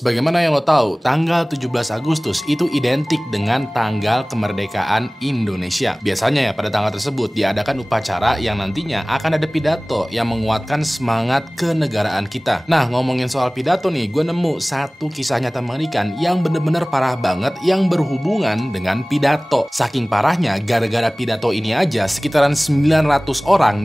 Sebagaimana yang lo tahu, tanggal 17 Agustus itu identik dengan tanggal kemerdekaan Indonesia. Biasanya ya pada tanggal tersebut diadakan upacara yang nantinya akan ada pidato yang menguatkan semangat kenegaraan kita. Nah, ngomongin soal pidato nih, gue nemu satu kisah nyata mengerikan yang bener-bener parah banget yang berhubungan dengan pidato. Saking parahnya, gara-gara pidato ini aja sekitaran 900 orang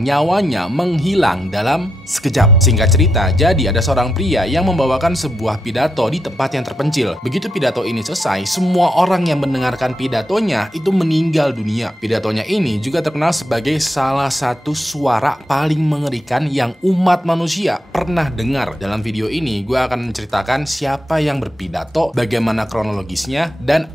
nyawanya menghilang dalam sekejap. Singkat cerita, jadi ada seorang pria yang membawakan sebuah pidato di tempat yang terpencil. Begitu pidato ini selesai, semua orang yang mendengarkan pidatonya itu meninggal dunia. Pidatonya ini juga terkenal sebagai salah satu suara paling mengerikan yang umat manusia pernah dengar. Dalam video ini, gue akan menceritakan siapa yang berpidato, bagaimana kronologisnya, dan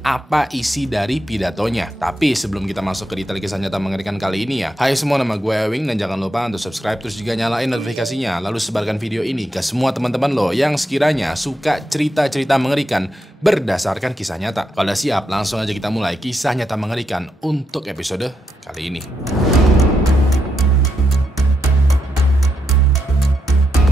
apa isi dari pidatonya. Tapi sebelum kita masuk ke detail kisah nyata mengerikan kali ini ya, hai semua nama gue Ewing dan jangan lupa untuk subscribe terus juga nyalain notifikasinya, lalu sebarkan video ini ke semua teman-teman lo yang sekiranya suka cerita-cerita mengerikan berdasarkan kisah nyata. Kalau siap, langsung aja kita mulai kisah nyata mengerikan untuk episode kali ini.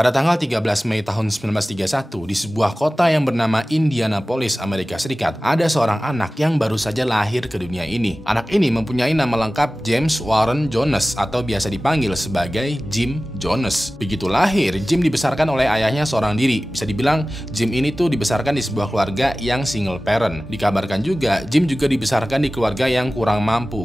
Pada tanggal 13 Mei tahun 1931, di sebuah kota yang bernama Indianapolis, Amerika Serikat, ada seorang anak yang baru saja lahir ke dunia ini. Anak ini mempunyai nama lengkap James Warren Jonas atau biasa dipanggil sebagai Jim Jonas. Begitu lahir, Jim dibesarkan oleh ayahnya seorang diri. Bisa dibilang, Jim ini tuh dibesarkan di sebuah keluarga yang single parent. Dikabarkan juga, Jim juga dibesarkan di keluarga yang kurang mampu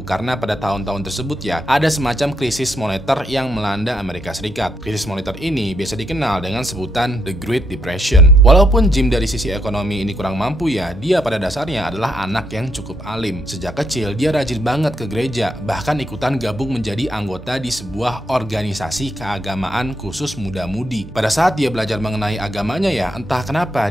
karena pada tahun-tahun tersebut ya, ada semacam krisis moneter yang melanda Amerika Serikat. Krisis moneter ini biasa di dikenal dengan sebutan The Great Depression. Walaupun Jim dari sisi ekonomi ini kurang mampu ya, dia pada dasarnya adalah anak yang cukup alim. Sejak kecil, dia rajin banget ke gereja, bahkan ikutan gabung menjadi anggota di sebuah organisasi keagamaan khusus muda-mudi. Pada saat dia belajar mengenai agamanya ya, entah kenapa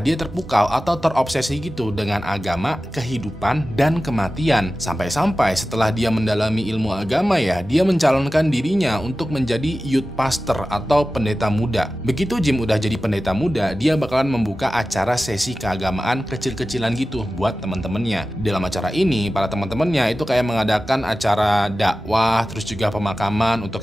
dia terpukau atau terobsesi gitu dengan agama, kehidupan, dan kematian. Sampai-sampai setelah dia mendalami ilmu agama ya, dia mencalonkan dirinya untuk menjadi youth pastor atau pendeta muda. Begitu Jim udah jadi pendeta muda, dia bakalan membuka acara sesi keagamaan kecil-kecilan gitu buat temen-temennya. Dalam acara ini, para temen-temennya itu kayak mengadakan acara dakwah, terus juga pemakaman untuk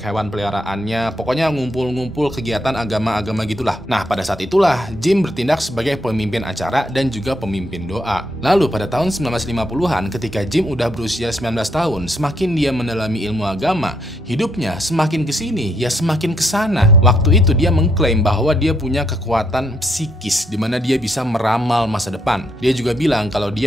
hewan peliharaannya, pokoknya ngumpul-ngumpul kegiatan agama-agama gitulah. Nah, pada saat itulah Jim bertindak sebagai pemimpin acara dan juga pemimpin doa. Lalu pada tahun 1950-an ketika Jim udah berusia 19 tahun, semakin dia mendalami ilmu agama, hidupnya semakin ke sini ya semakin ke sana. Waktu itu dia mengklaim mengklaim bahwa dia punya kekuatan psikis di mana dia bisa meramal masa depan. Dia juga bilang kalau dia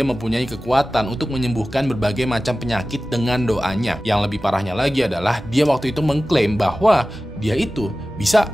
mempunyai kekuatan untuk menyembuhkan berbagai macam penyakit dengan doanya. Yang lebih parahnya lagi adalah dia waktu itu mengklaim bahwa dia itu bisa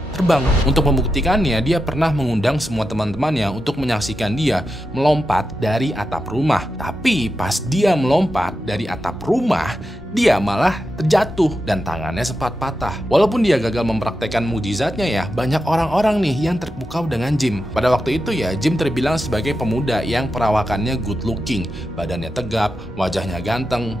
terbang. Untuk membuktikannya, dia pernah mengundang semua teman-temannya untuk menyaksikan dia melompat dari atap rumah. Tapi pas dia melompat dari atap rumah, dia malah terjatuh dan tangannya sempat patah. Walaupun dia gagal mempraktekkan mujizatnya ya, banyak orang-orang nih yang terpukau dengan Jim. Pada waktu itu ya, Jim terbilang sebagai pemuda yang perawakannya good looking, badannya tegap, wajahnya ganteng,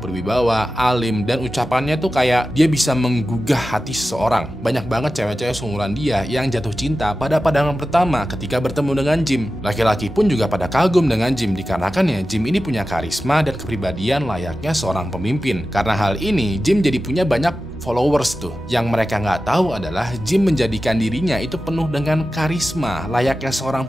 berwibawa, alim, dan ucapannya tuh kayak dia bisa menggugah hati seseorang. Banyak banget cewek-cewek seumuran dia yang jatuh cinta pada pandangan pertama ketika bertemu dengan Jim. Laki-laki pun juga pada kagum dengan Jim dikarenakan ya Jim ini punya karisma dan kepribadian layaknya seorang pemimpin. Karena hal ini, Jim jadi punya banyak followers tuh. Yang mereka nggak tahu adalah Jim menjadikan dirinya itu penuh dengan karisma layaknya seorang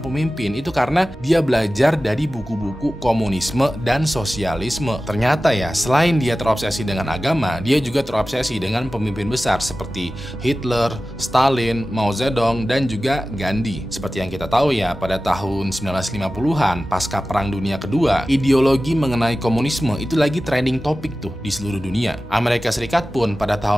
pemimpin itu karena dia belajar dari buku-buku komunisme dan sosialisme. Ternyata ya selain dia terobsesi dengan agama, dia juga terobsesi dengan pemimpin besar seperti Hitler, Stalin, Mao Zedong, dan juga Gandhi. Seperti yang kita tahu ya, pada tahun 1950-an pasca Perang Dunia Kedua, ideologi mengenai komunisme itu lagi trending topik tuh di seluruh dunia. Amerika Serikat pun pada tahun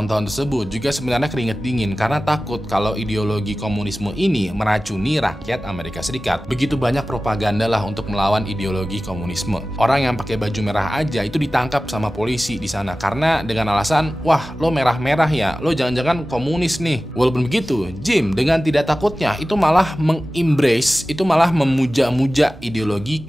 tahun-tahun tersebut juga sebenarnya keringet dingin karena takut kalau ideologi komunisme ini meracuni rakyat Amerika Serikat. Begitu banyak propaganda lah untuk melawan ideologi komunisme. Orang yang pakai baju merah aja itu ditangkap sama polisi di sana karena dengan alasan, wah lo merah-merah ya, lo jangan-jangan komunis nih. Walaupun begitu, Jim dengan tidak takutnya itu malah mengembrace, itu malah memuja-muja ideologi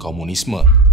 komunisme.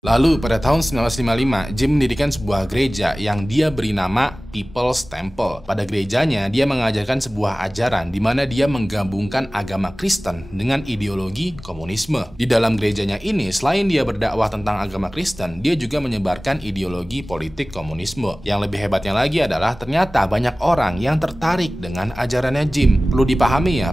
Lalu pada tahun 1955, Jim mendirikan sebuah gereja yang dia beri nama People's Temple. Pada gerejanya, dia mengajarkan sebuah ajaran di mana dia menggabungkan agama Kristen dengan ideologi komunisme. Di dalam gerejanya ini, selain dia berdakwah tentang agama Kristen, dia juga menyebarkan ideologi politik komunisme. Yang lebih hebatnya lagi adalah ternyata banyak orang yang tertarik dengan ajarannya Jim. Perlu dipahami ya,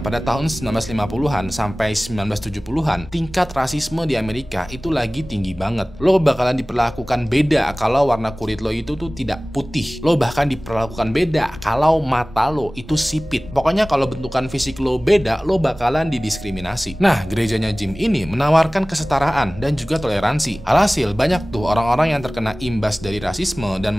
pada tahun 1950-an sampai 1970-an, tingkat rasisme di Amerika itu lagi tinggi banget lo bakalan diperlakukan beda kalau warna kulit lo itu tuh tidak putih. Lo bahkan diperlakukan beda kalau mata lo itu sipit. Pokoknya kalau bentukan fisik lo beda, lo bakalan didiskriminasi. Nah, gerejanya Jim ini menawarkan kesetaraan dan juga toleransi. Alhasil, banyak tuh orang-orang yang terkena imbas dari rasisme dan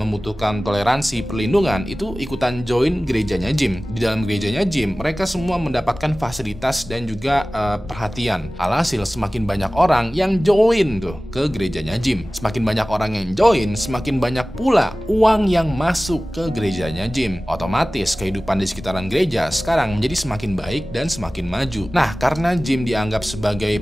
membutuhkan toleransi perlindungan itu ikutan join gerejanya Jim. Di dalam gerejanya Jim, mereka semua mendapatkan fasilitas dan juga uh, perhatian. Alhasil, semakin banyak orang yang join tuh ke gerejanya Jim. Semakin banyak orang yang join, semakin banyak pula uang yang masuk ke gerejanya Jim. Otomatis kehidupan di sekitaran gereja sekarang menjadi semakin baik dan semakin maju. Nah, karena Jim dianggap sebagai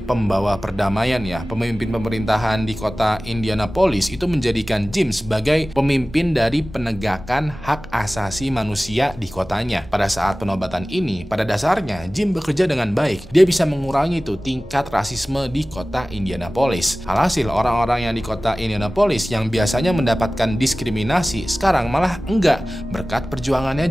pembawa perdamaian ya, pemimpin pemerintahan di kota Indianapolis itu menjadikan Jim sebagai pemimpin dari penegakan hak asasi manusia di kotanya. Pada saat penobatan ini, pada dasarnya Jim bekerja dengan baik. Dia bisa mengurangi itu tingkat rasisme di kota Indianapolis. Alhasil orang-orang orang yang di kota Indianapolis yang biasanya mendapatkan diskriminasi sekarang malah enggak berkat perjuangannya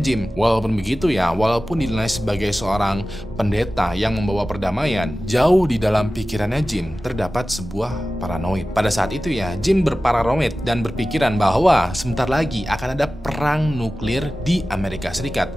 Jim. Walaupun begitu ya, walaupun dinilai sebagai seorang pendeta yang membawa perdamaian, jauh di dalam pikirannya Jim terdapat sebuah paranoid. Pada saat itu ya, Jim berparanoid dan berpikiran bahwa sebentar lagi akan ada perang nuklir di Amerika Serikat.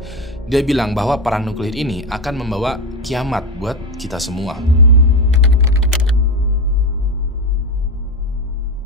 Dia bilang bahwa perang nuklir ini akan membawa kiamat buat kita semua.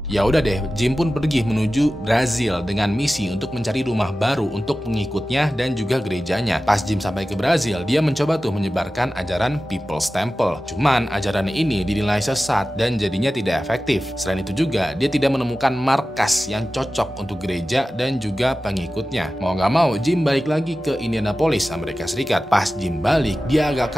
Ya udah deh, Jim pun pergi menuju Brazil dengan misi untuk mencari rumah baru untuk pengikutnya dan juga gerejanya. Pas Jim sampai ke Brazil, dia mencoba tuh menyebarkan ajaran People's Temple. Cuman ajaran ini dinilai sesat dan jadinya tidak efektif. Selain itu juga, dia tidak menemukan markas yang cocok untuk gereja dan juga pengikutnya. Mau nggak mau, Jim balik lagi ke Indianapolis, Amerika Serikat. Pas Jim balik, dia agak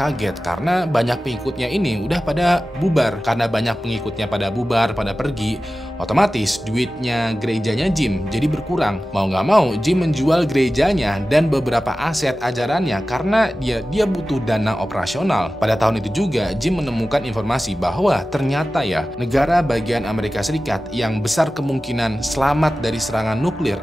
kaget karena banyak pengikutnya ini udah pada bubar. Karena banyak pengikutnya pada bubar, pada pergi, Otomatis duitnya gerejanya Jim jadi berkurang. Mau nggak mau, Jim menjual gerejanya dan beberapa aset ajarannya karena dia dia butuh dana operasional. Pada tahun itu juga, Jim menemukan informasi bahwa ternyata ya negara bagian Amerika Serikat yang besar kemungkinan selamat dari serangan nuklir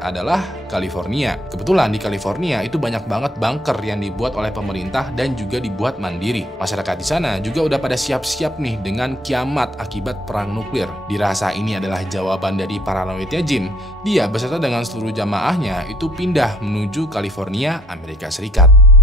adalah California. Kebetulan di California itu banyak banget bunker yang dibuat oleh pemerintah dan juga dibuat mandiri. Masyarakat di sana juga udah pada siap-siap nih dengan kiamat akibat perang nuklir. Dirasa ini adalah jawaban dari paranoidnya Jim, dia beserta dengan seluruh jamaahnya itu pindah menuju California, Amerika Serikat.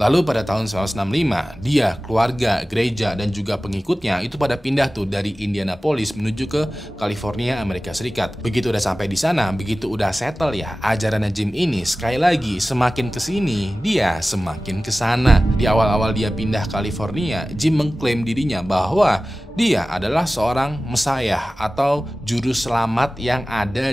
Lalu pada tahun 1965, dia, keluarga, gereja, dan juga pengikutnya itu pada pindah tuh dari Indianapolis menuju ke California, Amerika Serikat. Begitu udah sampai di sana, begitu udah settle ya, ajarannya Jim ini sekali lagi semakin ke sini, dia semakin ke sana. Di awal-awal dia pindah California, Jim mengklaim dirinya bahwa dia adalah seorang mesayah atau juru selamat yang ada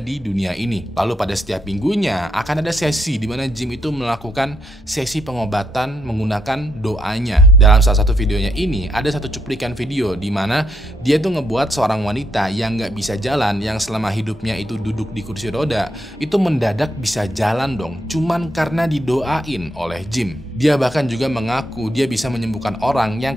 di dunia ini. Lalu pada setiap minggunya akan ada sesi di mana Jim itu melakukan sesi pengobatan menggunakan doanya. Dalam salah satu videonya ini ada satu cuplikan video di mana dia tuh ngebuat seorang wanita yang nggak bisa jalan, yang selama hidupnya itu duduk di kursi roda, itu mendadak bisa jalan dong, cuman karena didoain oleh Jim. Dia bahkan juga mengaku dia bisa menyembuhkan orang yang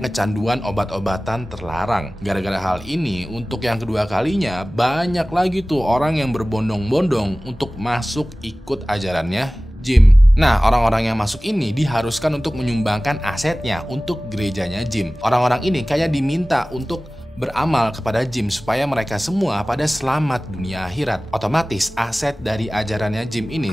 kecanduan obat-obatan terlarang. Gara-gara hal ini, untuk yang kedua kalinya, banyak lagi tuh orang yang berbondong-bondong untuk masuk ikut ajarannya Jim. Nah, orang-orang yang masuk ini diharuskan untuk menyumbangkan asetnya untuk gerejanya Jim. Orang-orang ini kayak diminta untuk beramal kepada Jim supaya mereka semua pada selamat dunia akhirat. Otomatis aset dari ajarannya Jim ini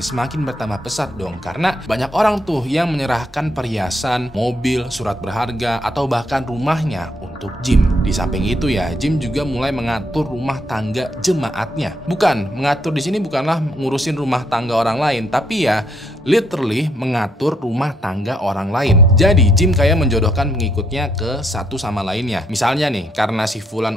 semakin bertambah pesat dong karena banyak orang tuh yang menyerahkan perhiasan, mobil, surat berharga atau bahkan rumahnya untuk Jim. Di samping itu ya, Jim juga mulai mengatur rumah tangga jemaatnya. Bukan, mengatur di sini bukanlah ngurusin rumah tangga orang lain, tapi ya literally mengatur rumah tangga orang lain. Jadi Jim kayak menjodohkan pengikutnya ke satu sama lainnya. Misalnya nih, karena si Fulan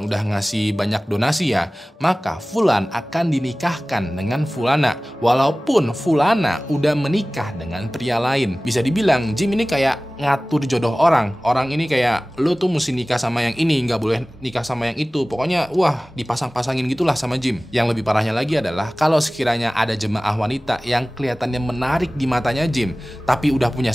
udah ngasih banyak donasi ya, maka Fulan akan dinikahkan dengan Fulana. Walaupun Fulana udah menikah dengan pria lain. Bisa dibilang Jim ini kayak ngatur jodoh orang. Orang ini kayak lu tuh mesti nikah sama yang ini, nggak boleh nikah sama yang itu. Pokoknya wah dipasang-pasangin gitulah sama Jim. Yang lebih parahnya lagi adalah kalau sekiranya ada jemaah wanita yang kelihatannya menarik di matanya Jim, tapi udah punya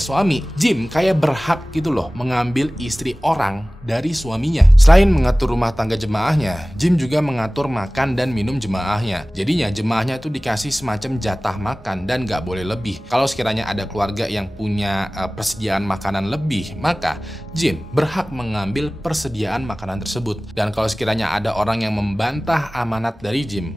suami, Jim kayak berhak gitu loh mengambil istri orang dari suaminya. Selain mengatur rumah tangga jemaahnya, Jim juga mengatur makan dan minum jemaahnya. Jadinya jemaahnya itu dikasih semacam jatah makan dan nggak boleh lebih. Kalau sekiranya ada keluarga yang punya uh, persediaan makanan lebih, maka Jim berhak mengambil persediaan makanan tersebut. Dan kalau sekiranya ada orang yang membantah amanat dari Jim,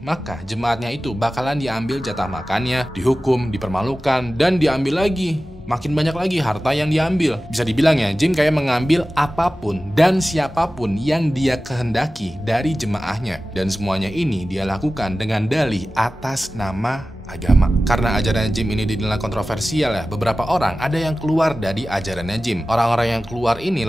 maka jemaatnya itu bakalan diambil jatah makannya, dihukum, dipermalukan, dan diambil lagi makin banyak lagi harta yang diambil. Bisa dibilang ya, Jim kayak mengambil apa pun dan siapa pun yang dia kehendaki dari jemaahnya. Dan semuanya ini dia lakukan dengan dalih atas nama agama. Karena ajaran Jim ini dinilai kontroversial ya, beberapa orang ada yang keluar dari ajarannya Jim. Orang-orang yang keluar ini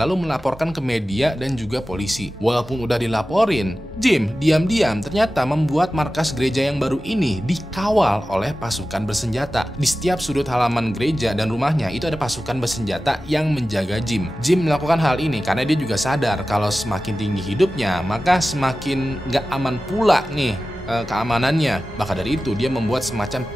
lalu melaporkan ke media dan juga polisi. Walaupun udah dilaporin, Jim diam-diam ternyata membuat markas gereja yang baru ini dikawal oleh pasukan bersenjata. Di setiap sudut halaman gereja dan rumahnya itu ada pasukan bersenjata yang menjaga Jim. Jim melakukan hal ini karena dia juga sadar kalau semakin tinggi hidupnya, maka semakin nggak aman pula nih Eh, keamanannya. Maka dari itu dia membuat semacam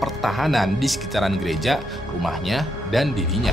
pertahanan di sekitaran gereja, rumahnya, dan dirinya.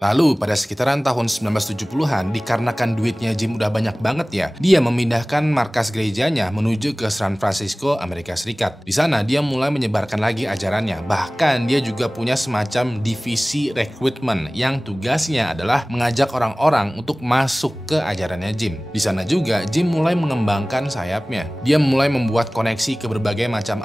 Lalu pada sekitaran tahun 1970-an dikarenakan duitnya Jim udah banyak banget ya, dia memindahkan markas gerejanya menuju ke San Francisco, Amerika Serikat. Di sana dia mulai menyebarkan lagi ajarannya. Bahkan dia juga punya semacam divisi rekrutmen yang tugasnya adalah mengajak orang-orang untuk masuk ke ajarannya Jim. Di sana juga Jim mulai mengembangkan sayapnya. Dia mulai membuat koneksi ke berbagai macam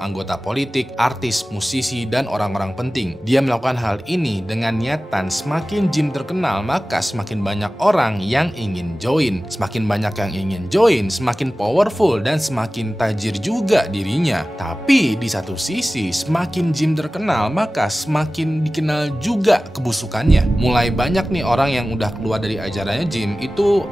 anggota politik, artis, musisi, dan orang-orang penting. Dia melakukan hal ini dengan niatan semakin Jim semakin terkenal, maka semakin banyak orang yang ingin join. Semakin banyak yang ingin join, semakin powerful dan semakin tajir juga dirinya. Tapi di satu sisi, semakin Jim terkenal, maka semakin dikenal juga kebusukannya. Mulai banyak nih orang yang udah keluar dari ajarannya Jim itu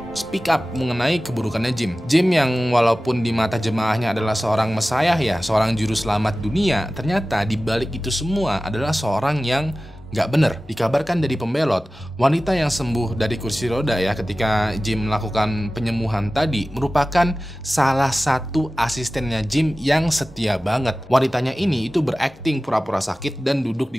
speak up mengenai keburukannya Jim. Jim yang walaupun di mata jemaahnya adalah seorang mesayah ya, seorang juru selamat dunia, ternyata di balik itu semua adalah seorang yang Gak bener, dikabarkan dari pembelot, wanita yang sembuh dari kursi roda ya ketika Jim melakukan penyembuhan tadi merupakan salah satu asistennya Jim yang setia banget. Wanitanya ini itu berakting pura-pura sakit dan duduk di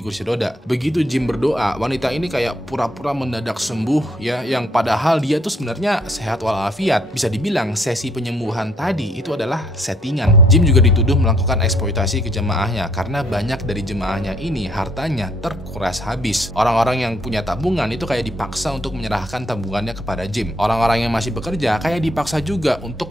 kursi roda. Begitu Jim berdoa, wanita ini kayak pura-pura mendadak sembuh ya, yang padahal dia tuh sebenarnya sehat walafiat. Bisa dibilang sesi penyembuhan tadi itu adalah settingan. Jim juga dituduh melakukan eksploitasi ke jemaahnya karena banyak dari jemaahnya ini hartanya terkuras habis. Orang-orang yang punya tabungan itu kayak dipaksa untuk menyerahkan tabungannya kepada Jim. Orang-orang yang masih bekerja kayak dipaksa juga untuk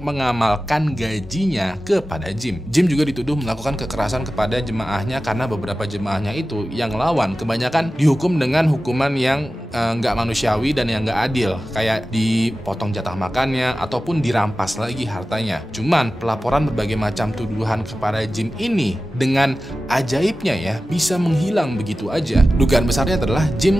mengamalkan gajinya kepada Jim. Jim juga dituduh melakukan kekerasan kepada jemaahnya karena beberapa jemaahnya itu yang lawan kebanyakan dihukum dengan hukuman yang eh, nggak uh, manusiawi dan yang nggak adil kayak dipotong jatah makannya ataupun dirampas lagi hartanya. Cuman pelaporan berbagai macam tuduhan kepada Jim ini dengan ajaibnya ya bisa menghilang begitu aja. Dugaan besarnya adalah Jim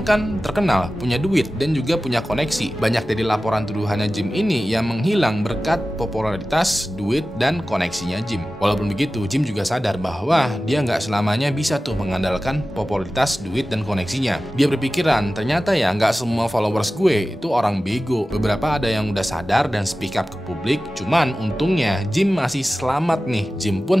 kan terkenal, punya duit, dan juga punya koneksi. Banyak dari laporan tuduhannya Jim ini yang menghilang berkat popularitas, duit, dan koneksinya Jim. Walaupun begitu, Jim juga sadar bahwa dia nggak selamanya bisa tuh mengandalkan popularitas, duit, dan koneksinya. Dia berpikiran, ternyata ya nggak semua followers gue itu orang bego. Beberapa ada yang udah sadar dan speak up ke publik, cuman untungnya Jim masih selamat nih. Jim pun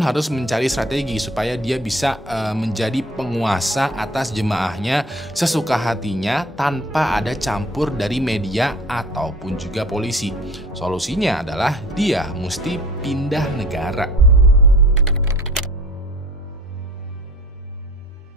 harus mencari strategi supaya dia bisa uh, menjadi penguasa atas jemaahnya sesuka hatinya tanpa ada campur dari media ataupun juga polisi. Solusinya adalah dia mesti pindah negara.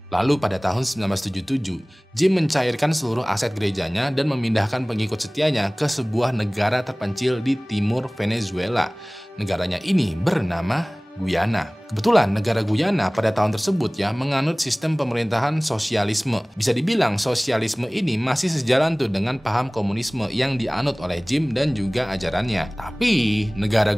Lalu pada tahun 1977, Jim mencairkan seluruh aset gerejanya dan memindahkan pengikut setianya ke sebuah negara terpencil di timur Venezuela. Negaranya ini bernama Guyana. Kebetulan negara Guyana pada tahun tersebut ya menganut sistem pemerintahan sosialisme. Bisa dibilang sosialisme ini masih sejalan tuh dengan paham komunisme yang dianut oleh Jim dan juga ajarannya. Tapi negara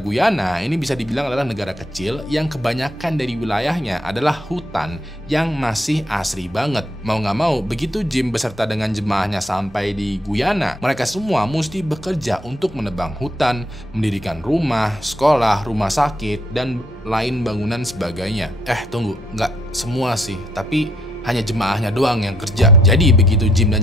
Guyana ini bisa dibilang adalah negara kecil yang kebanyakan dari wilayahnya adalah hutan yang masih asri banget. Mau nggak mau, begitu Jim beserta dengan jemaahnya sampai di Guyana, mereka semua mesti bekerja untuk menebang hutan, mendirikan rumah, sekolah, rumah sakit, dan lain bangunan sebagainya. Eh tunggu, nggak semua sih, tapi hanya jemaahnya doang yang kerja. Jadi begitu Jim dan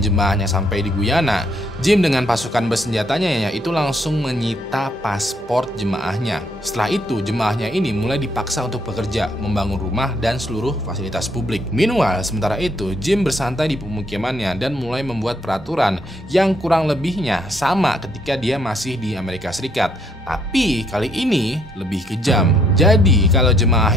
jemaahnya sampai di Guyana, Jim dengan pasukan bersenjatanya ya itu langsung menyita paspor jemaahnya. Setelah itu jemaahnya ini mulai dipaksa untuk bekerja, membangun rumah dan seluruh fasilitas publik. Meanwhile, sementara itu Jim bersantai di pemukimannya dan mulai membuat peraturan yang kurang lebihnya sama ketika dia masih di Amerika Serikat. Tapi kali ini lebih kejam. Jadi kalau jemaah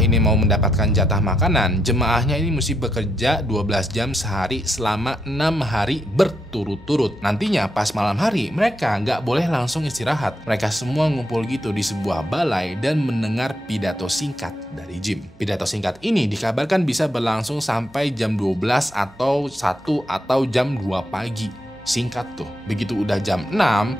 ini mau mendapatkan jatah makanan, jemaahnya ini mesti bekerja 12 jam sehari selama 6 hari berturut-turut. Nantinya pas malam hari mereka nggak boleh langsung istirahat. Mereka semua ngumpul gitu di sebuah balai dan mendengar pidato singkat dari Jim. Pidato singkat ini dikabarkan bisa berlangsung sampai jam 12 atau 1 atau jam 2 pagi singkat tuh. Begitu udah jam 6,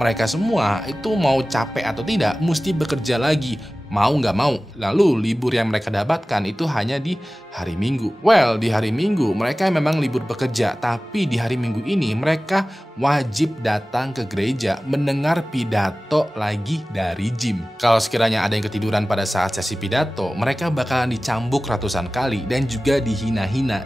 mereka semua itu mau capek atau tidak mesti bekerja lagi mau nggak mau. Lalu libur yang mereka dapatkan itu hanya di hari Minggu. Well, di hari Minggu mereka memang libur bekerja, tapi di hari Minggu ini mereka wajib datang ke gereja mendengar pidato lagi dari Jim. Kalau sekiranya ada yang ketiduran pada saat sesi pidato, mereka bakalan dicambuk ratusan kali dan juga dihina-hina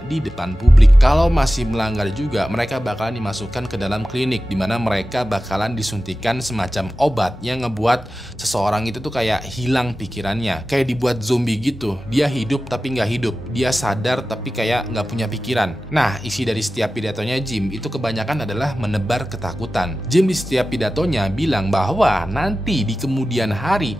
di depan publik. Kalau masih melanggar juga, mereka bakalan dimasukkan ke dalam klinik di mana mereka bakalan disuntikan semacam obat yang ngebuat seseorang itu tuh kayak hilang pikirannya. Kayak dibuat zombie gitu. Dia hidup tapi nggak hidup. Dia sadar tapi kayak nggak punya pikiran. Nah, isi dari setiap pidatonya Jim itu kebanyakan adalah menebar ketakutan. Jim di setiap pidatonya bilang bahwa nanti di kemudian hari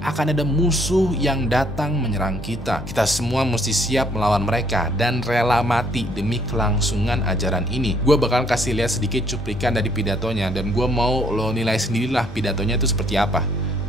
akan ada musuh yang datang menyerang kita. Kita semua mesti siap melawan mereka dan rela mati demi kelangsungan ajaran ini. Gue bakal kasih lihat sedikit cuplikan dari pidatonya dan gue mau lo nilai sendirilah pidatonya itu seperti apa.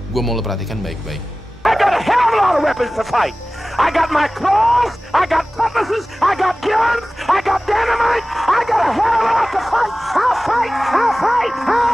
Gue mau lo perhatikan baik-baik. I got a hell of a lot of weapons to fight. I got my claws, I got compasses, I got guns, I got dynamite, I got a hell of a lot to fight. I'll fight, I'll fight, I'll...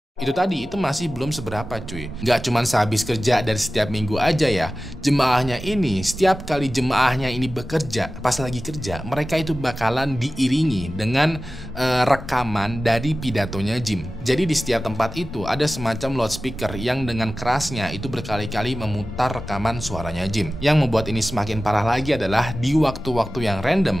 Itu tadi, itu masih belum seberapa cuy. Nggak cuma sehabis kerja dari setiap minggu aja ya. Jemaahnya ini, setiap kali jemaahnya ini bekerja, pas lagi kerja, mereka itu bakalan diiringi dengan uh, rekaman dari pidatonya Jim. Jadi di setiap tempat itu ada semacam loudspeaker yang dengan kerasnya itu berkali-kali memutar rekaman suaranya Jim. Yang membuat ini semakin parah lagi adalah di waktu-waktu yang random,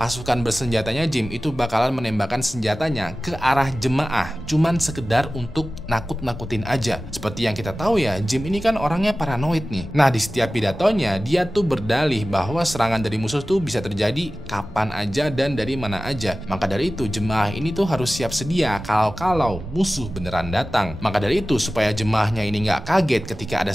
pasukan bersenjatanya Jim itu bakalan menembakkan senjatanya ke arah jemaah, cuman sekedar untuk nakut-nakutin aja. Seperti yang kita tahu ya, Jim ini kan orangnya paranoid nih. Nah, di setiap pidatonya, dia tuh berdalih bahwa serangan dari musuh tuh bisa terjadi kapan aja dan dari mana aja. Maka dari itu, jemaah ini tuh harus siap sedia kalau-kalau musuh beneran datang. Maka dari itu, supaya jemaahnya ini nggak kaget ketika ada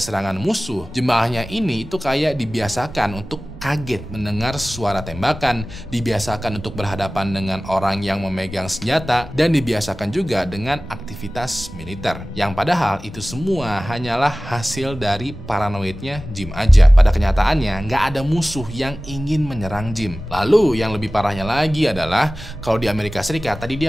serangan musuh, jemaahnya ini itu kayak dibiasakan untuk kaget mendengar suara tembakan, dibiasakan untuk berhadapan dengan orang yang memegang senjata, dan dibiasakan juga dengan aktivitas militer. Yang padahal itu semua hanyalah hasil dari paranoidnya Jim aja. Pada kenyataannya, nggak ada musuh yang ingin menyerang Jim. Lalu yang lebih parahnya lagi adalah kalau di Amerika Serikat tadi dia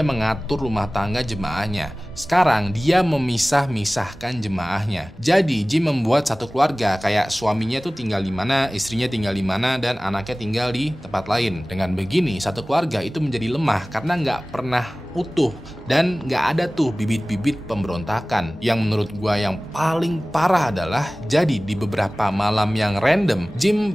mengatur rumah tangga jemaahnya. Sekarang dia memisah-misahkan jemaahnya. Jadi Jim membuat satu keluarga kayak suaminya tuh tinggal di mana, istrinya tinggal di mana, dan anaknya tinggal di tempat lain. Dengan begini, satu keluarga itu menjadi lemah karena nggak pernah utuh dan nggak ada tuh bibit-bibit pemberontakan. Yang menurut gua yang paling parah adalah jadi di beberapa malam yang random, Jim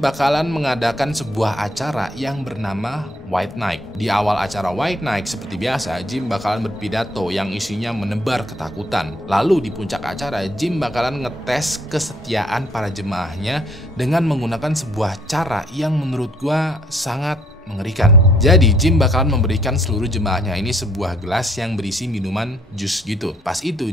bakalan mengadakan sebuah acara yang bernama White Night. Di awal acara White Night seperti biasa, Jim bakalan berpidato yang isinya menebar ketakutan. Lalu di puncak acara, Jim bakalan ngetes kesetiaan para jemaahnya dengan menggunakan sebuah cara yang menurut gua sangat mengerikan. Jadi Jim bakalan memberikan seluruh jemaahnya ini sebuah gelas yang berisi minuman jus gitu. Pas itu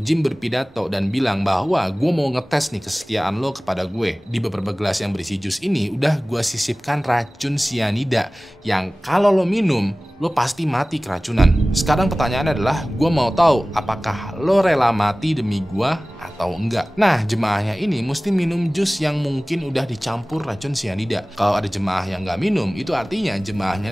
Jim berpidato dan bilang bahwa gue mau ngetes nih kesetiaan lo kepada gue. Di beberapa gelas yang berisi jus ini udah gue sisipkan racun sianida yang kalau lo minum lo pasti mati keracunan. Sekarang pertanyaannya adalah gue mau tahu apakah lo rela mati demi gue atau enggak. Nah, jemaahnya ini mesti minum jus yang mungkin udah dicampur racun sianida. Kalau ada jemaah yang nggak minum, itu artinya jemaahnya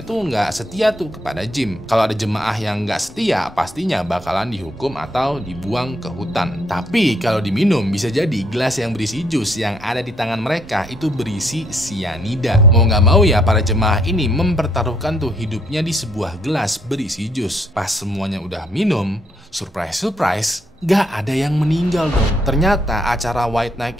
tuh nggak setia tuh kepada Jim. Kalau ada jemaah yang nggak setia, pastinya bakalan dihukum atau dibuang ke hutan. Tapi kalau diminum, bisa jadi gelas yang berisi jus yang ada di tangan mereka itu berisi sianida. Mau nggak mau ya, para jemaah ini mempertaruhkan tuh hidupnya di sebuah gelas berisi jus. Pas semuanya udah minum, surprise-surprise, Gak ada yang meninggal dong. Ternyata acara White Night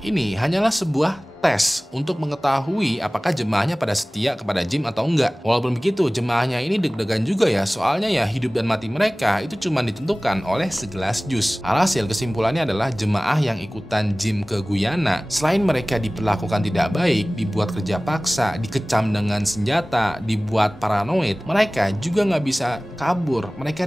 ini hanyalah sebuah tes untuk mengetahui apakah jemaahnya pada setia kepada Jim atau enggak. Walaupun begitu, jemaahnya ini deg-degan juga ya, soalnya ya hidup dan mati mereka itu cuma ditentukan oleh segelas jus. Alhasil kesimpulannya adalah jemaah yang ikutan Jim ke Guyana, selain mereka diperlakukan tidak baik, dibuat kerja paksa, dikecam dengan senjata, dibuat paranoid, mereka juga nggak bisa kabur. Mereka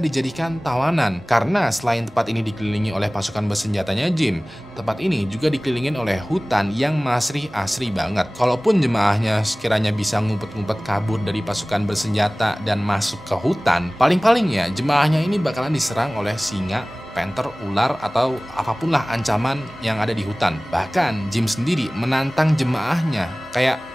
dijadikan tawanan karena selain tempat ini dikelilingi oleh pasukan bersenjatanya Jim, tempat ini juga dikelilingi oleh hutan yang masih asri banget. Kalaupun jemaahnya sekiranya bisa ngumpet-ngumpet kabur dari pasukan bersenjata dan masuk ke hutan, paling-paling ya jemaahnya ini bakalan diserang oleh singa panther, ular, atau apa pun lah ancaman yang ada di hutan. Bahkan Jim sendiri menantang jemaahnya, kayak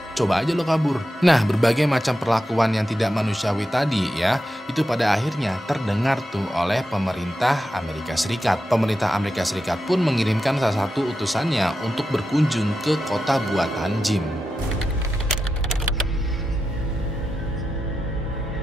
coba aja lo kabur. Nah, berbagai macam perlakuan yang tidak manusiawi tadi ya, itu pada akhirnya terdengar tuh oleh pemerintah Amerika Serikat. Pemerintah Amerika Serikat pun mengirimkan salah satu utusannya untuk berkunjung ke kota buatan Jim.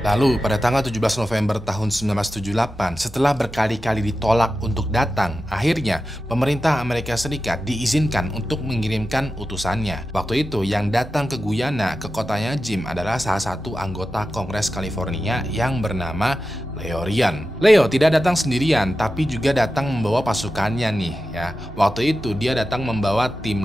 Lalu pada tanggal 17 November tahun 1978, setelah berkali-kali ditolak untuk datang, akhirnya pemerintah Amerika Serikat diizinkan untuk mengirimkan utusannya. Waktu itu yang datang ke Guyana ke kotanya Jim adalah salah satu anggota Kongres California yang bernama Leo Ryan. Leo tidak datang sendirian, tapi juga datang membawa pasukannya nih ya. Waktu itu dia datang membawa tim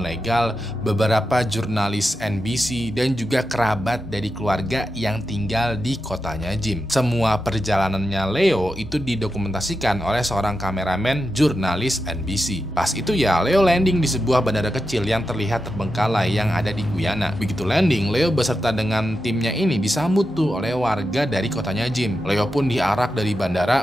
legal, beberapa jurnalis NBC dan juga kerabat dari keluarga yang tinggal di kota kotanya Jim. Semua perjalanannya Leo itu didokumentasikan oleh seorang kameramen jurnalis NBC. Pas itu ya, Leo landing di sebuah bandara kecil yang terlihat terbengkalai yang ada di Guyana. Begitu landing, Leo beserta dengan timnya ini disambut tuh oleh warga dari kotanya Jim. Leo pun diarak dari bandara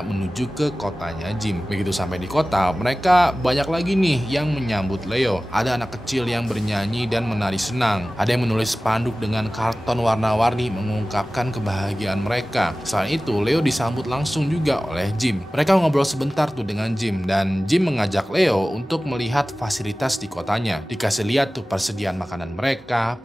menuju ke kotanya Jim. Begitu sampai di kota, mereka banyak lagi nih yang menyambut Leo. Ada anak kecil yang bernyanyi dan menari senang. Ada yang menulis spanduk dengan karton warna-warni mengungkapkan kebahagiaan mereka mereka. Selain itu, Leo disambut langsung juga oleh Jim. Mereka ngobrol sebentar tuh dengan Jim dan Jim mengajak Leo untuk melihat fasilitas di kotanya. Dikasih lihat tuh persediaan makanan mereka,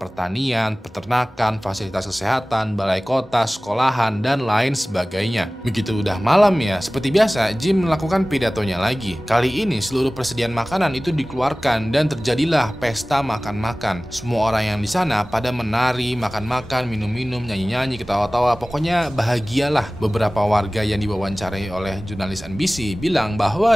pertanian, peternakan, fasilitas kesehatan, balai kota, sekolahan, dan lain sebagainya. Begitu udah malam ya, seperti biasa Jim melakukan pidatonya lagi. Kali ini seluruh persediaan makanan itu dikeluarkan dan terjadilah pesta makan-makan. Semua orang yang di sana pada menari, makan-makan, minum-minum, nyanyi-nyanyi, ketawa-tawa, pokoknya bahagialah beberapa warga yang diwawancarai oleh jurnalis NBC bilang bahwa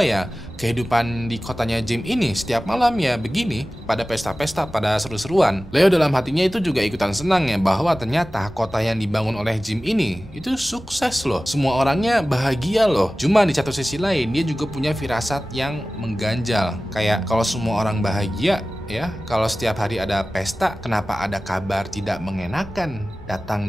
ya kehidupan di kotanya Jim ini setiap malam ya begini pada pesta-pesta pada seru-seruan. Leo dalam hatinya itu juga ikutan senang ya bahwa ternyata kota yang dibangun oleh Jim ini itu sukses loh. Semua orangnya bahagia loh. Cuma di satu sisi lain dia juga punya firasat yang mengganjal. Kayak kalau semua orang bahagia ya kalau setiap hari ada pesta kenapa ada kabar tidak mengenakan datang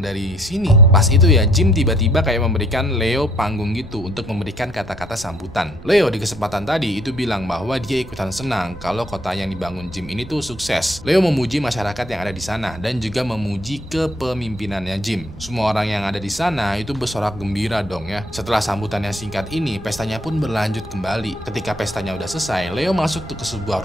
dari sini? Pas itu ya Jim tiba-tiba kayak memberikan Leo panggung gitu untuk memberikan kata-kata sambutan. Leo di kesempatan tadi itu bilang bahwa dia ikutan senang kalau kota yang dibangun Jim ini tuh sukses. Leo memuji masyarakat yang ada di sana dan juga memuji kepemimpinannya Jim. Semua orang yang ada di sana itu bersorak gembira dong ya. Setelah sambutannya singkat ini pestanya pun berlanjut kembali. Ketika pestanya udah selesai Leo masuk tuh ke sebuah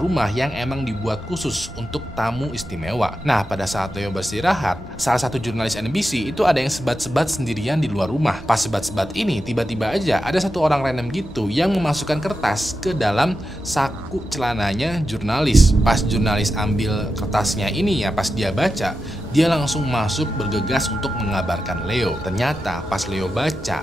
rumah yang emang dibuat khusus untuk tamu istimewa. Nah, pada saat Leo beristirahat, salah satu jurnalis NBC itu ada yang sebat-sebat sendirian di luar rumah. Pas sebat-sebat ini, tiba-tiba aja ada satu orang random gitu yang memasukkan kertas ke dalam saku celananya jurnalis. Pas jurnalis ambil kertasnya ini ya, pas dia baca, dia langsung masuk bergegas untuk mengabarkan Leo. Ternyata pas Leo baca,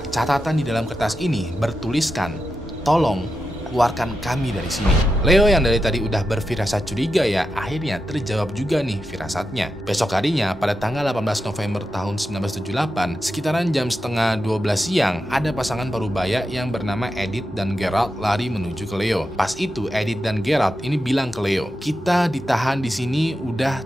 catatan di dalam kertas ini bertuliskan, tolong keluarkan kami dari sini. Leo yang dari tadi udah berfirasat curiga ya, akhirnya terjawab juga nih firasatnya. Besok harinya, pada tanggal 18 November tahun 1978, sekitaran jam setengah 12 siang, ada pasangan parubaya yang bernama Edith dan Gerald lari menuju ke Leo. Pas itu, Edith dan Gerald ini bilang ke Leo, kita ditahan di sini udah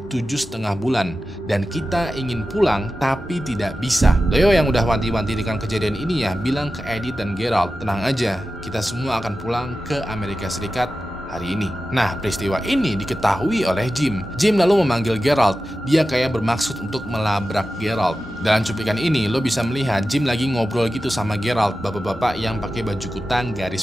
tujuh setengah bulan, dan kita ingin pulang tapi tidak bisa. Leo yang udah wanti-wanti dengan kejadian ini ya, bilang ke Edith dan Gerald, tenang aja, kita semua akan pulang ke Amerika Serikat hari ini. Nah, peristiwa ini diketahui oleh Jim. Jim lalu memanggil Gerald. Dia kayak bermaksud untuk melabrak Gerald. Dalam cuplikan ini, lo bisa melihat Jim lagi ngobrol gitu sama Geralt, bapak-bapak yang pakai baju kutang garis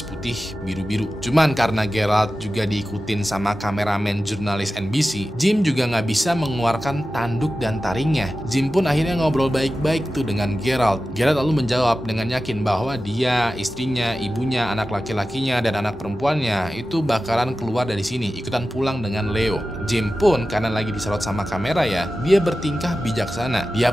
putih biru-biru. Cuman karena Geralt juga diikutin sama kameramen jurnalis NBC, Jim juga nggak bisa mengeluarkan tanduk dan taringnya. Jim pun akhirnya ngobrol baik-baik tuh dengan Geralt. Geralt lalu menjawab dengan yakin bahwa dia, istrinya, ibunya, anak laki-lakinya, dan anak perempuannya itu bakalan keluar dari sini, ikutan pulang dengan Leo. Jim pun karena lagi disorot sama kamera ya, dia bertingkah bijaksana. Dia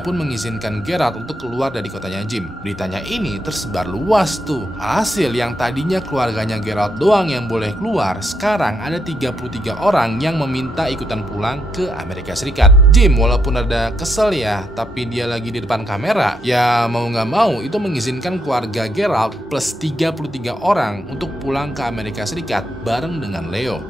pun mengizinkan mengizinkan Geralt untuk keluar dari kotanya Jim. Beritanya ini tersebar luas tuh. Hasil yang tadinya keluarganya Geralt doang yang boleh keluar, sekarang ada 33 orang yang meminta ikutan pulang ke Amerika Serikat. Jim walaupun ada kesel ya, tapi dia lagi di depan kamera, ya mau nggak mau itu mengizinkan keluarga Geralt plus 33 orang untuk pulang ke Amerika Serikat bareng dengan Leo.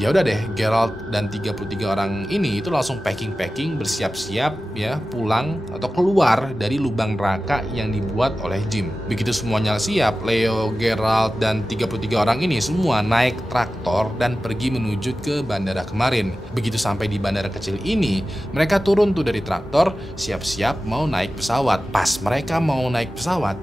Ya udah deh, Geralt dan 33 orang ini itu langsung packing-packing bersiap-siap ya pulang atau keluar dari lubang neraka yang dibuat oleh Jim. Begitu semuanya siap, Leo, Geralt, dan 33 orang ini semua naik traktor dan pergi menuju ke bandara kemarin. Begitu sampai di bandara kecil ini, mereka turun tuh dari traktor, siap-siap mau naik pesawat. Pas mereka mau naik pesawat,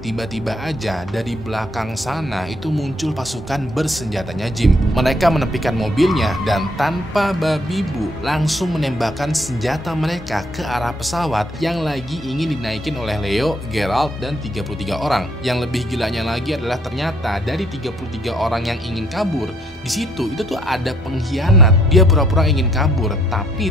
tiba-tiba aja dari belakang sana itu muncul pasukan bersenjatanya Jim. Mereka menepikan mobilnya dan tanpa babi bu langsung menembakkan senjata mereka ke arah pesawat yang lagi ingin dinaikkan dinaikin oleh Leo, Geralt, dan 33 orang. Yang lebih gilanya lagi adalah ternyata dari 33 orang yang ingin kabur, di situ itu tuh ada pengkhianat. Dia pura-pura ingin kabur, tapi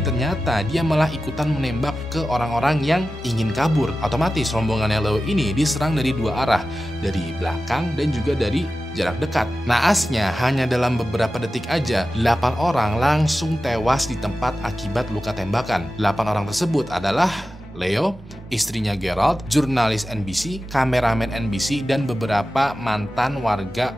ternyata dia malah ikutan menembak ke orang-orang yang ingin kabur. Otomatis rombongannya Leo ini diserang dari dua arah, dari belakang dan juga dari jarak dekat. Naasnya, hanya dalam beberapa detik aja, 8 orang langsung tewas di tempat akibat luka tembakan. 8 orang tersebut adalah Leo, istrinya Gerald, jurnalis NBC, kameramen NBC, dan beberapa mantan warga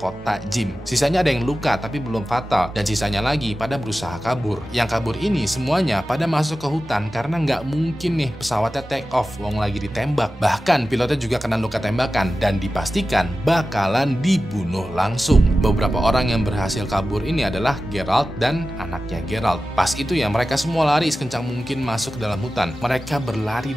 kota Jim. Sisanya ada yang luka tapi belum fatal, dan sisanya lagi pada berusaha kabur. Yang kabur ini semuanya pada masuk ke hutan karena nggak mungkin nih pesawatnya take off wong lagi ditembak. Bahkan pilotnya juga kena luka tembakan dan dipastikan bakalan dibunuh langsung. Beberapa orang yang berhasil kabur ini adalah Gerald dan anaknya Gerald. Pas itu ya mereka semua lari sekencang mungkin masuk ke dalam hutan. Mereka berlari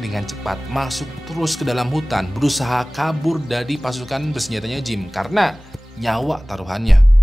dengan cepat masuk terus ke dalam hutan berusaha kabur dari pasukan bersenjatanya Jim karena nyawa taruhannya.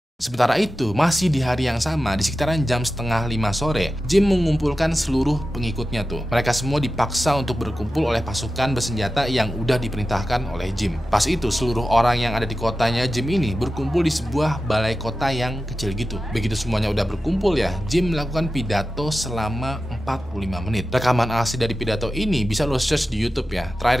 Sementara itu, masih di hari yang sama, di sekitaran jam setengah lima sore, Jim mengumpulkan seluruh pengikutnya tuh. Mereka semua dipaksa untuk berkumpul oleh pasukan bersenjata yang udah diperintahkan oleh Jim. Pas itu, seluruh orang yang ada di kotanya Jim ini berkumpul di sebuah balai kota yang kecil gitu. Begitu semuanya udah berkumpul ya, Jim melakukan pidato selama 45 menit. Rekaman asli dari pidato ini bisa lo search di YouTube ya. Terakhir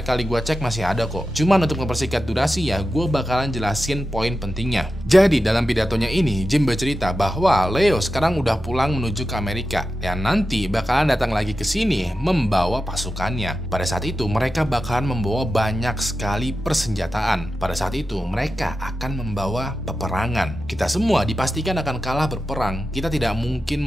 kali gue cek masih ada kok. Cuman untuk mempersingkat durasi ya, gue bakalan jelasin poin pentingnya. Jadi, dalam pidatonya ini, Jim bercerita bahwa Leo sekarang udah pulang menuju ke Amerika yang nanti bakalan datang lagi ke sini membawa pasukannya. Pada saat itu, mereka bakalan membawa banyak sekali persenjataan. Pada saat itu, mereka akan membawa peperangan. Kita semua dipastikan akan kalah berperang. Kita tidak mungkin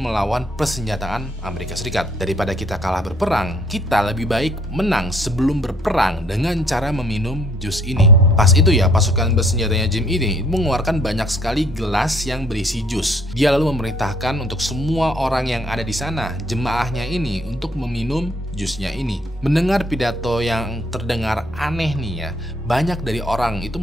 melawan persenjataan Amerika Serikat. Daripada kita kalah berperang, kita lebih baik menang sebelum berperang dengan cara meminum jus ini. Pas itu ya, pasukan bersenjatanya Jim ini mengeluarkan banyak sekali gelas yang berisi jus. Dia lalu memerintahkan untuk semua orang yang ada di sana, jemaahnya ini, untuk meminum jusnya ini. Mendengar pidato yang terdengar aneh nih ya, banyak dari orang itu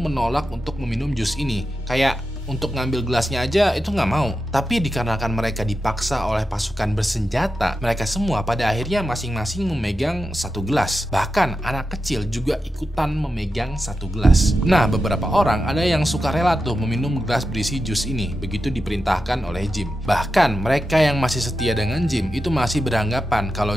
menolak untuk meminum jus ini. Kayak untuk ngambil gelasnya aja itu nggak mau. Tapi dikarenakan mereka dipaksa oleh pasukan bersenjata, mereka semua pada akhirnya masing-masing memegang satu gelas. Bahkan anak kecil juga ikutan memegang satu gelas. Nah, beberapa orang ada yang suka rela tuh meminum gelas berisi jus ini, begitu diperintahkan oleh Jim. Bahkan mereka yang masih setia dengan Jim itu masih beranggapan kalau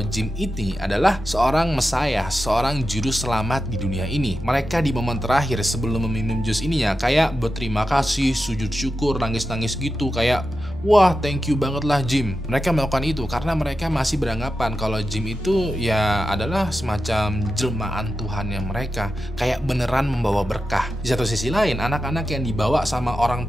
Jim ini adalah seorang mesayah, seorang juru selamat di dunia ini. Mereka di momen terakhir sebelum meminum jus ini ya kayak berterima kasih, sujud sujud syukur, nangis-nangis gitu. Kayak wah thank you banget lah Jim. Mereka melakukan itu karena mereka masih beranggapan kalau Jim itu ya adalah semacam jelmaan Tuhan yang mereka kayak beneran membawa berkah. Di satu sisi lain anak-anak yang dibawa sama orang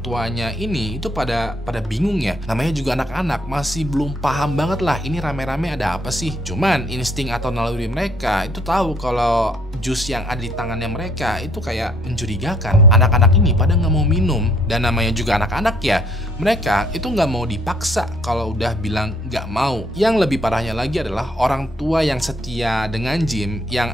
tuanya ini itu pada pada bingung ya. Namanya juga anak-anak masih belum paham banget lah ini rame-rame ada apa sih. Cuman insting atau naluri mereka itu tahu kalau jus yang ada di tangannya mereka itu kayak mencurigakan. Anak-anak ini pada nggak mau minum dan namanya juga anak-anak ya. Mereka itu nggak mau dipaksa kalau udah bilang nggak mau. Yang lebih parahnya lagi adalah orang tua yang setia dengan Jim yang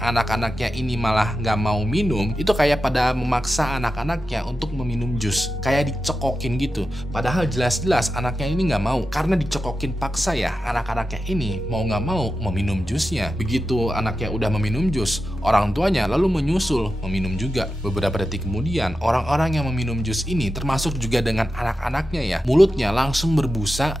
anak-anaknya ini malah nggak mau minum itu kayak pada memaksa anak-anaknya untuk meminum jus kayak dicekokin gitu. Padahal jelas-jelas anaknya ini nggak mau karena dicekokin paksa ya anak-anaknya ini mau nggak mau meminum jusnya. Begitu anaknya udah meminum jus, orang tuanya lalu menyusul meminum juga. Beberapa detik kemudian, orang-orang yang meminum jus ini termasuk juga dengan anak-anaknya ya, mulutnya langsung berbusa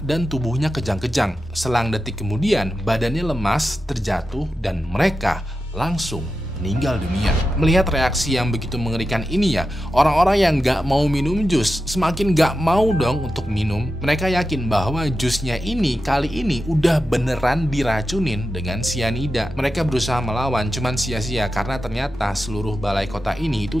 dan tubuhnya kejang-kejang. Selang detik kemudian, badannya lemas, terjatuh, dan mereka langsung meninggal dunia. Melihat reaksi yang begitu mengerikan ini ya, orang-orang yang gak mau minum jus semakin gak mau dong untuk minum. Mereka yakin bahwa jusnya ini kali ini udah beneran diracunin dengan sianida. Mereka berusaha melawan cuman sia-sia karena ternyata seluruh balai kota ini itu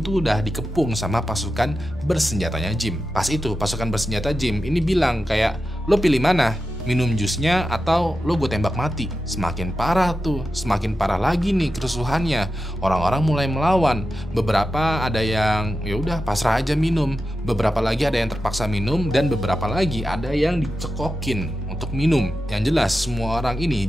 tuh udah dikepung sama pasukan bersenjatanya Jim. Pas itu pasukan bersenjata Jim ini bilang kayak, lo pilih mana? Minum jusnya atau lo gue tembak mati. Semakin parah tuh, semakin parah lagi nih kerusuhannya. Orang-orang mulai melawan. Beberapa ada yang ya udah pasrah aja minum. Beberapa lagi ada yang terpaksa minum dan beberapa lagi ada yang dicekokin untuk minum. Yang jelas semua orang ini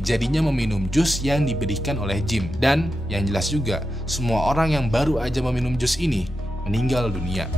jadinya meminum jus yang diberikan oleh Jim. Dan yang jelas juga semua orang yang baru aja meminum jus ini meninggal dunia.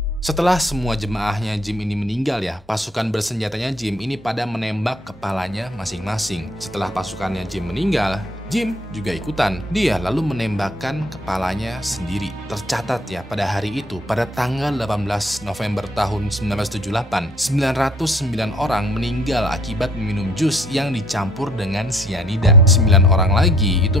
Setelah semua jemaahnya Jim ini meninggal ya, pasukan bersenjatanya Jim ini pada menembak kepalanya masing-masing. Setelah pasukannya Jim meninggal, Jim juga ikutan. Dia lalu menembakkan kepalanya sendiri. Tercatat ya pada hari itu, pada tanggal 18 November tahun 1978, 909 orang meninggal akibat meminum jus yang dicampur dengan sianida. 9 orang lagi itu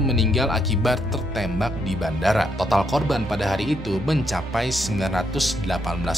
meninggal akibat tertembak di bandara. Total korban pada hari itu mencapai 918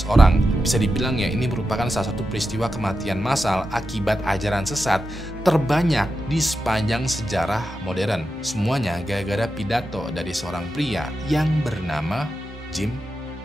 orang. Bisa dibilang ya ini merupakan salah satu peristiwa kematian massal akibat ajaran sesat terbanyak di sepanjang sejarah modern. Semuanya gara-gara pidato dari seorang pria yang bernama Jim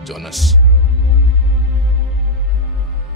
Jonas.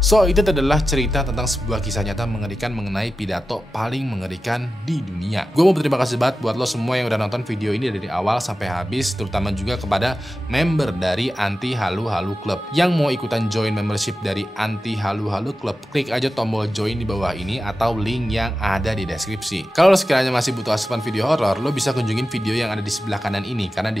So, itu adalah cerita tentang sebuah kisah nyata mengerikan mengenai pidato paling mengerikan di dunia. Gue mau berterima kasih banget buat lo semua yang udah nonton video ini dari awal sampai habis, terutama juga kepada member dari Anti Halu Halu Club. Yang mau ikutan join membership dari Anti Halu Halu Club, klik aja tombol join di bawah ini atau link yang ada di deskripsi. Kalau lo sekiranya masih butuh asupan video horor, lo bisa kunjungin video yang ada di sebelah kanan ini, karena di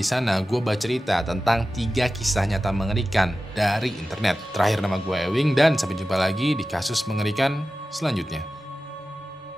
sana gue bercerita tentang tiga kisah nyata mengerikan dari internet. Terakhir nama gue Ewing dan Sampai jumpa lagi di kasus mengerikan selanjutnya.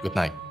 Good night.